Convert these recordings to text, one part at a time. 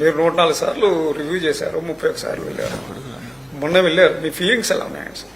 మీరు నూట నాలుగు సార్లు రివ్యూ చేశారు ముప్పై ఒక సార్లు వెళ్ళారు. మొన్న వెళ్ళారు. మీ ఫీలింగ్స్ ఎలా ఉన్నాయండి సార్?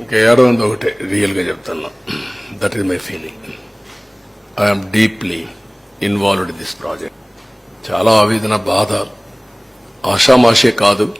ఇంకా ఏడో ఉంది ఒకటే రియల్గా చెప్తున్నా. That is my feeling I'm deeply involved in this project చాలా ఆవేదన బాధ ఆషామాషే కాదు.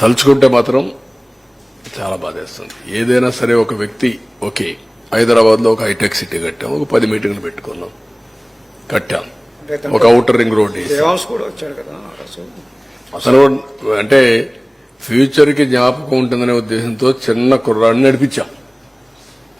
తలుచుకుంటే మాత్రం చాలా బాధేస్తుంది. ఏదైనా సరే ఒక వ్యక్తి ఓకే హైదరాబాద్లో ఒక హైటెక్ సిటీ కట్టాం ఒక పది మీటింగ్లు పెట్టుకున్నాం కట్టాం. ఒక అవుటర్ రింగ్ రోడ్ వేసాం. దేవాంశ్ కూడా వచ్చాడు కదా ఆ రోజు. అసలు అంటే ఫ్యూచర్కి జ్ఞాపకం ఉంటుందనే ఉద్దేశంతో చిన్న కుర్రాడిని నడిపించాం.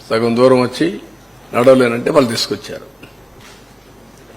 సగం దూరం వచ్చి నడవలేనంటే వాళ్ళు తీసుకొచ్చారు.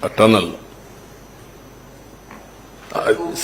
ఆ టన్నల్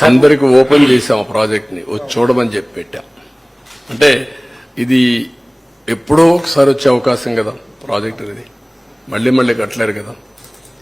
అందరికి ఓపెన్ చేసాం ఆ ప్రాజెక్ట్ని చూడమని చెప్పి పెట్టాం. అంటే ఇది ఎప్పుడో ఒకసారి వచ్చే అవకాశం కదా ప్రాజెక్ట్ ఇది మళ్ళీ మళ్ళీ కట్టలేరు కదా.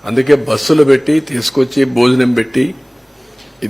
అందుకే బస్సులు పెట్టి తీసుకొచ్చి భోజనం పెట్టి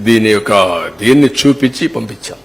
దీని యొక్క దీన్ని చూపించి పంపించాం.